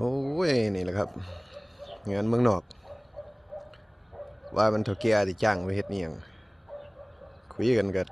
โอ้ยนี่แหละครับงานเมืองนอก ว่ามันเท่าแก่ที่จ้างไปเฮ็ดนี่ยังคุยกันกับ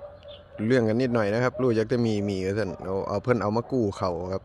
เรื่องกันนิดหน่อยนะครับรู้จักจะมีมีก็ท่านเอาเอาเพิ่อนเอามากู้เขาครับ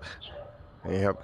นี่ครับ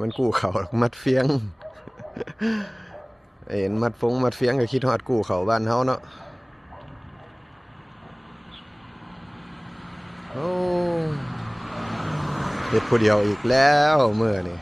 มันกู้เขามัดเฟียงเห็นมัดฟงมัดเฟียงก็คิดฮอดกู้เขาบ้านเฮาเนาะโอ้ เฮ็ดผู้เดียวอีกแล้วเมื่อนี่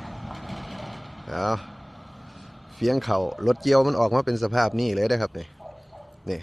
เอาเฟียงเขารถเกียวมันออกมาเป็นสภาพนี้เลยนะครับนี่นี่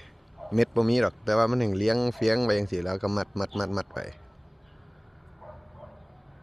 เม็ดบ่มีหรอก แต่ว่ามันถึงเลี้ยงเฟียงไปจังซี่แล้วก็มัดมัดมัดมัดไป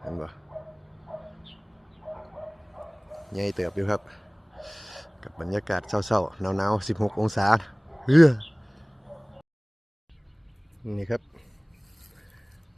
เห็นบ่ใหญ่เติบอยู่ครับ กับบรรยากาศเศร้าๆหนาวๆ16 องศาเฮ้อนี่ครับ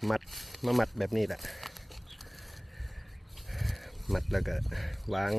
มัดมามัดแบบนี้แหละ มัดแล้วก็วาง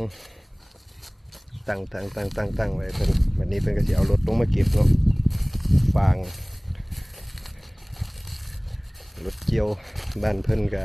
ตั้งตั้งตั้งตั้งตั้งไว้เพิ่นวันนี้เพิ่นก็สิเอารถลงมาเก็บเนาะฟางรถเกี่ยวบ้านเพิ่นก็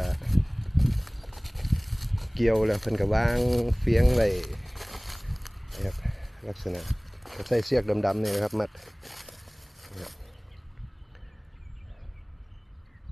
เกี่ยวแล้วเพิ่นก็วางเฟียงไว้นะครับลักษณะก็ใส่เสียกดำๆนี่นะครับมัด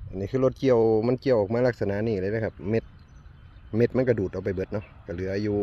อันนี้คือรถเกี่ยวมันเกี่ยวออกมาลักษณะนี้เลยนะครับ เม็ด เม็ดมันกระดูดเอาไปเบิดเนาะก็เหลืออยู่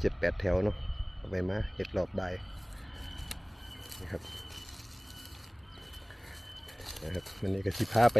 เจ็ดแปดแถวเนาะเอาไปมาเห็ดรอบใบนะครับนะครับวันนี้ก็สิพาไป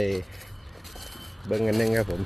เบิ่งกันนึงครับผม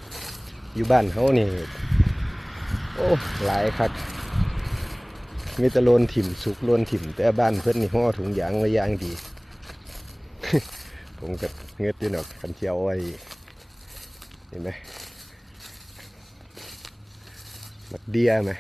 อยู่บ้านเขานี่ โอ้หลายคักมีแต่โลนถิ่มสุกโลนถิ่ม แต่บ้านเพื่อนนี่ห่อถุงยางไว้ยางดี ผมก็เงือดอยู่เนาะคันเชียวไว้ เห็นไหมมัดเดียไหม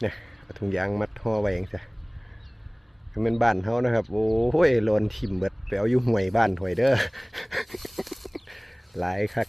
เนี่ยเอาถุงยางมัดห่อไว้เองจ้ะคือเป็นบ้านเขานะครับ โอ้ยโลนทิมเบิดแปลวอยู่ห่วยบ้านห่วยเด้อหลายคัก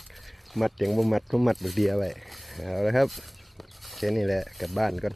มัดยังบ่มัดบ่มัดบักเดียไว้เอาละครับแค่นี้แหละกลับบ้านก่อน